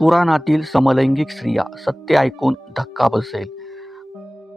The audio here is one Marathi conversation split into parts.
पुराणातील समलैंगिक स्त्रिया सत्य ऐकून धक्का बसेल.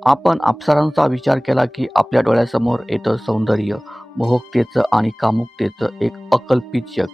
आपण अप्सरांचा विचार केला की आपल्या डोळ्यासमोर येतं सौंदर्य मोहकतेचं आणि कामुकतेचं एक अकल्पित जग.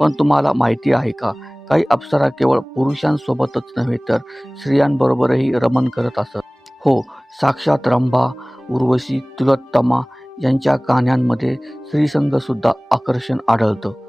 पण तुम्हाला माहिती आहे का? काही अप्सरा केवळ पुरुषांसोबतच नव्हे तर स्त्रियांबरोबरही रमण करत असत. हो साक्षात रंभा उर्वशी तुलोत्तमा यांच्या कहाण्यांमध्ये स्त्रीसंगसुद्धा आकर्षण आढळतं.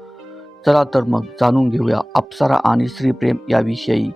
चला तर मग जाणून घेऊया अप्सरा आणि स्त्रीप्रेम याविषयी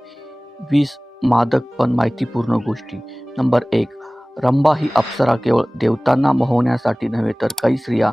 वीस मादक पण माहितीपूर्ण गोष्टी. नंबर एक रंभा ही अप्सरा केवळ देवतांना मोहवण्यासाठी नव्हे तर काही स्त्रिया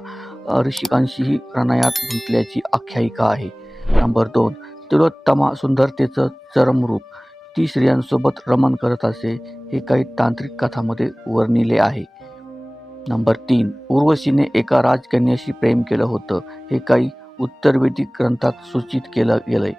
ऋषिकांशीही प्रणयात गुंतल्याची आख्यायिका आहे. नंबर दोन तिलोत्तमा सुंदरतेचं चरमरूप. ती स्त्रियांसोबत रमण करत असे हे काही तांत्रिक कथामध्ये वर्णिले आहे. नंबर तीन उर्वशीने एका राजकन्याशी प्रेम केलं होतं. हे काही उत्तरवेदिक ग्रंथात सूचित केलं गेलंय.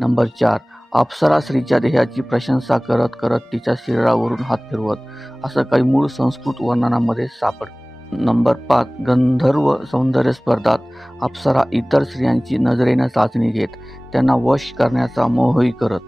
नंबर चार अप्सरा स्त्रीच्या देहाची प्रशंसा करत करत तिच्या शरीरावरून हात फिरवत असं काही मूळ संस्कृत वर्णनामध्ये सापड. नंबर पाच गंधर्व सौंदर्य स्पर्धात अप्सरा इतर स्त्रियांची नजरेनं चाचणी घेत त्यांना वश करण्याचा मोहही करत.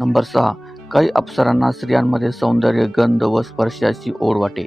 नंबर सहा काही अप्सरांना स्त्रियांमध्ये सौंदर्य गंध व स्पर्शाची ओढ वाटे.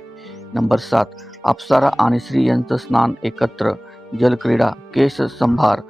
नंबर सात अप्सरा आणि स्त्री यांचं स्नान एकत्र जलक्रीडा केस संभार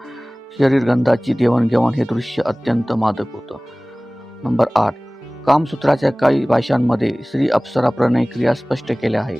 शरीरगंधाची देवाणघेवाण हे दृश्य अत्यंत मादक होतं. नंबर आठ. कामसूत्राच्या काही भाषांमध्ये श्री अप्सरा प्रणय क्रिया स्पष्ट केल्या आहे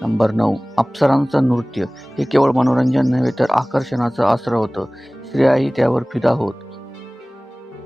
नंबर नऊ. अप्सरांचं नृत्य हे केवळ मनोरंजन नव्हे तर आकर्षणाचं आश्रय होतं. स्त्रियाही त्यावर फिदा होत.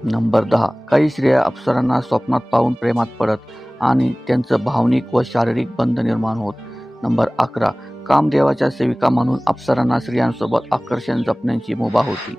नंबर दहा. काही स्त्रिया अप्सरांना स्वप्नात पाहून प्रेमात पडत आणि त्यांचं भावनिक व शारीरिक बंध निर्माण होत. नंबर अकरा. कामदेवाच्या सेविका म्हणून अप्सरांना स्त्रियांसोबत आकर्षण जपण्याची मुभा होती.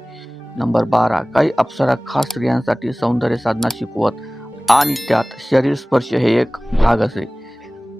नंबर बारा काही अप्सरा खास स्त्रियांसाठी सौंदर्य साधना शिकवत आणि त्यात शरीर स्पर्श हे एक भाग असे.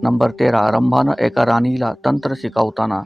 नंबर तेरा रंभानं एका राणीला तंत्र शिकवताना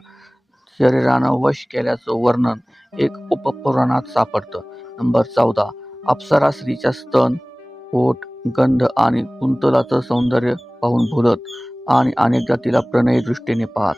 शरीरानं वश केल्याचं वर्णन एक उपपुराणात सापडतं. नंबर चौदा अप्सरा स्त्रीच्या स्तन पोट गंध आणि कुंतलाचं सौंदर्य पाहून भुलत आणि अनेकदा तिला प्रणयी दृष्टीने पाहत.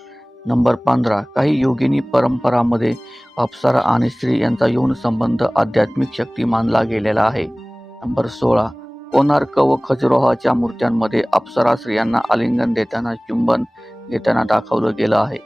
नंबर पंधरा काही योगिनी परंपरामध्ये अप्सरा आणि स्त्री यांचा यौन संबंध आध्यात्मिक शक्ती मानला गेलेला आहे. नंबर सोळा कोणार्क व खजुरोहाच्या मूर्त्यांमध्ये अप्सरा स्त्रियांना आलिंगन देताना चुंबन घेताना दाखवलं गेलं आहे.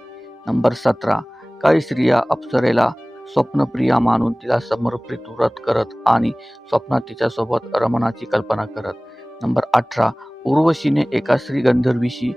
नंबर सतरा काही स्त्रिया अप्सरेला स्वप्नप्रिया मानून तिला समर्पित व्रत करत आणि स्वप्नात तिच्यासोबत रमणाची कल्पना करत. नंबर अठरा उर्वशीने एका स्त्री गंधर्वीशी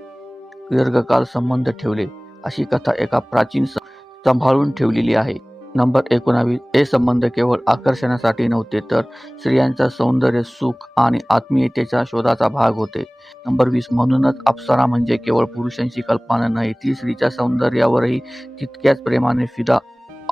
दीर्घकाल संबंध ठेवले. अशी कथा एका प्राचीन सांभाळून ठेवलेली आहे. नंबर एकोणावीस हे संबंध केवळ आकर्षणासाठी नव्हते तर स्त्रियांचा सौंदर्य सुख आणि आत्मीयतेच्या शोधाचा भाग होते. नंबर वीस म्हणूनच अप्सरा म्हणजे केवळ पुरुषांची कल्पना नाही ती स्त्रीच्या सौंदर्यावरही तितक्याच प्रेमाने फिदा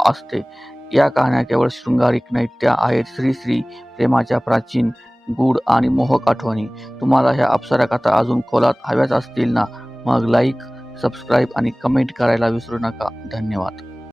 असते. या कहाण्या केवळ शृंगारिक नाही त्या आहेत. श्री श्री प्रेमाच्या प्राचीन गूढ आणि मोहक आठवणी. तुम्हाला ह्या अप्सरा कथा अजून खोलात हव्याच असतील ना? मग लाईक सबस्क्राईब आणि कमेंट करायला विसरू नका. धन्यवाद.